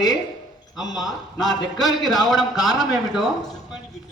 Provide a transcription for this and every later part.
గణపతి అమ్మా నా దగ్గరికి రావడం కారణం ఏమిటో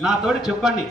నాతోటి చెప్పండి.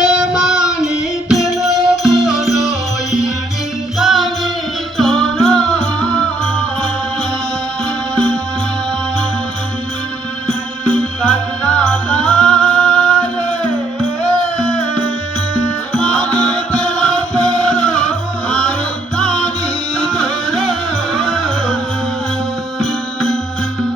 ఏమని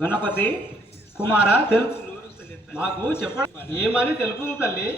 గణపతి కుమార తెలుపు. మాకు చెప్పండి ఏమని తెలుపు తల్లి?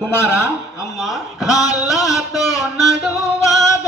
కుమారా అమ్మా. కాళ్ళతో నడువాగా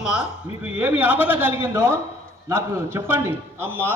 అమ్మా. మీకు ఏమి ఆపద కలిగిందో నాకు చెప్పండి. అమ్మా.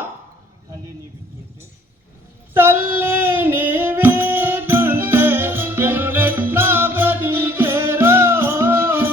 తల్లి నీవే